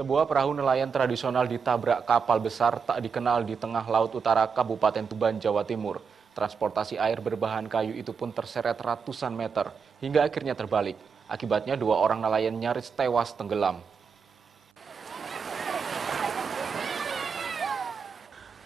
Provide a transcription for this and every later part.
Sebuah perahu nelayan tradisional ditabrak kapal besar tak dikenal di tengah laut utara Kabupaten Tuban, Jawa Timur. Transportasi air berbahan kayu itu pun terseret ratusan meter hingga akhirnya terbalik. Akibatnya dua orang nelayan nyaris tewas tenggelam.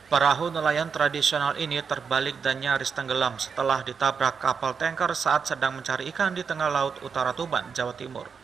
Perahu nelayan tradisional ini terbalik dan nyaris tenggelam setelah ditabrak kapal tanker saat sedang mencari ikan di tengah laut utara Tuban, Jawa Timur.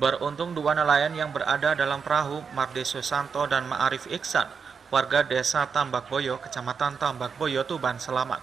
Beruntung dua nelayan yang berada dalam perahu, Mardi Susanto dan Ma'arif Iksan, warga desa Tambak Boyo, kecamatan Tambak Boyo, Tuban, selamat.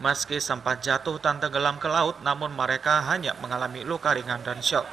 Meski sempat jatuh dan tenggelam ke laut, namun mereka hanya mengalami luka ringan dan syok.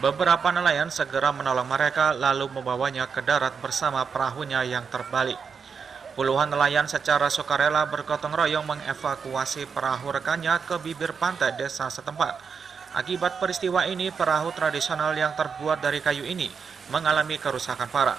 Beberapa nelayan segera menolong mereka lalu membawanya ke darat bersama perahunya yang terbalik. Puluhan nelayan secara sukarela bergotong royong mengevakuasi perahu rekannya ke bibir pantai desa setempat. Akibat peristiwa ini, perahu tradisional yang terbuat dari kayu ini mengalami kerusakan parah.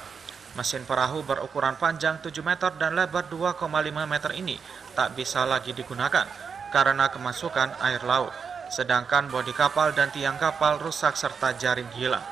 Mesin perahu berukuran panjang 7 meter dan lebar 2,5 meter ini tak bisa lagi digunakan karena kemasukan air laut. Sedangkan bodi kapal dan tiang kapal rusak serta jaring hilang.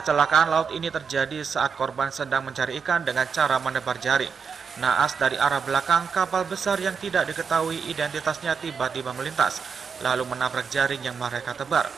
Kecelakaan laut ini terjadi saat korban sedang mencari ikan dengan cara menebar jaring. Naas dari arah belakang kapal besar yang tidak diketahui identitasnya tiba-tiba melintas lalu menabrak jaring yang mereka tebar.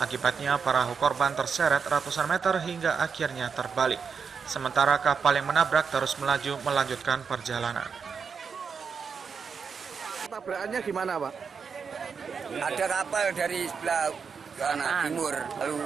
Akibatnya perahu korban terseret ratusan meter hingga akhirnya terbalik. Sementara kapal yang menabrak terus melaju melanjutkan perjalanan. Tabrakannya gimana, Pak? Ada kapal dari sebelah sana timur, lalu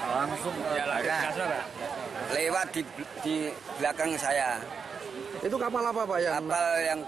Langsung ada lewat di, di belakang saya. Itu kapal apa, Pak? Yang Kapal yang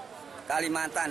Kalimantan,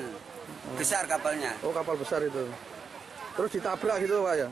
besar kapalnya. Oh, kapal besar itu. Terus ditabrak gitu, Pak ya?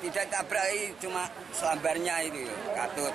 Tidak tabrak cuma selambarnya itu, katut.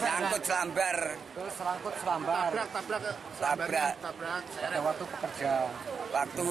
Sangkut selambar, Serangkut selambar. Tabrak, tabrak. tabrak. Tabrak. Ada waktu pekerja. Waktu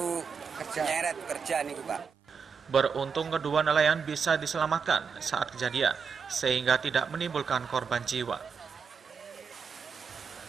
nyeret kerja nih, Pak. Beruntung kedua nelayan bisa diselamatkan saat kejadian, sehingga tidak menimbulkan korban jiwa.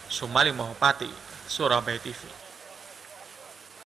Sumali Mohopati, Surabaya TV.